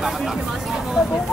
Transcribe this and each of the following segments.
나 너무 맛있게 먹었어.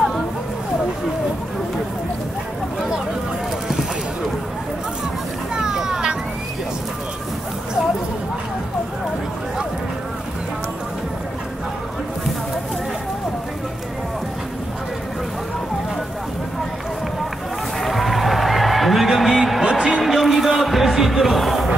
오늘 경기 멋진 경기가 될 수 있도록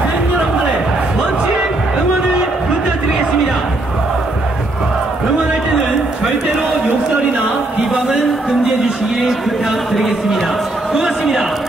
팬 여러분들의 멋진 응원을 부탁드리겠습니다. 응원할 때는 절대로 욕설이나 비방은 금지해 주시길 부탁드리겠습니다. 고맙습니다.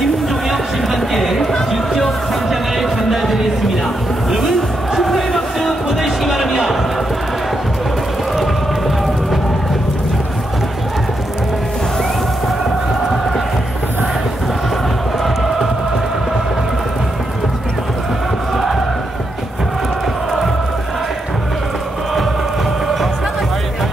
김종혁 심판께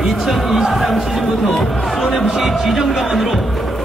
(2023) 시즌부터 수원FC 지정병원으로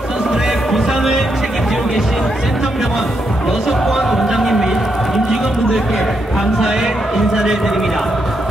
선수들의 부상을 책임지고 계신 센텀병원 여석권 원장님 및 임직원분들께 감사의 인사를 드립니다.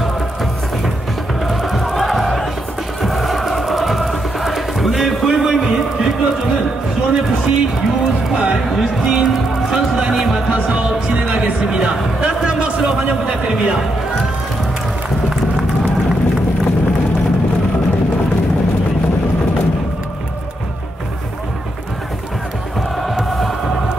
오늘 골볼 및 들꺼조는 수원FC U18 유스틴 선수단이 맡아서 진행하겠습니다. 따뜻한 박수로 환영 부탁드립니다.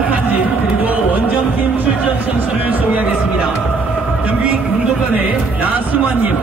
감독관, 심판진, 그리고 원정팀 출전 선수를 소개하겠습니다. 경기 감독관의 나승환님,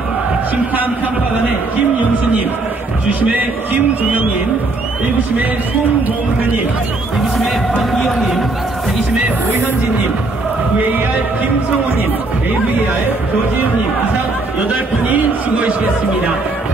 심판 평가관의 김용수님, 주심의 김종영님, 1구심의 송동현님, 2구심의 박기영님, 1기심의 오현진님, VAR 김성호님, AVR 조지훈님 이상 8분이 수고하시겠습니다.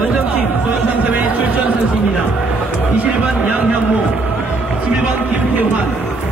원정팀 수원상점의 출전 선수입니다. 21번 양형모, 11번 김태환,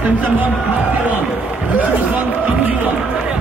33번 박대원, 65번 김주원,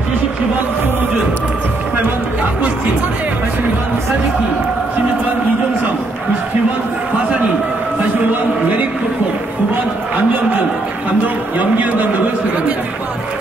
77번 송호준, 18번 아코스틴, 82번 사지키, 16번 이종성, 97번 화산이, 45번 웨릭 코코, 9번 안병준, 감독 염기현 감독을 소개합니다.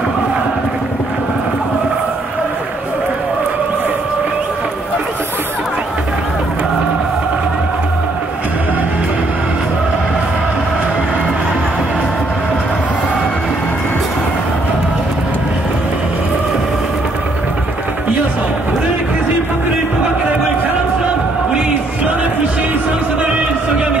오늘 캐슬 파크를 뜨겁게 달굴 자랑스러운 우리 수원FC 선수들을 소개합니다.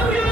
Hallelujah.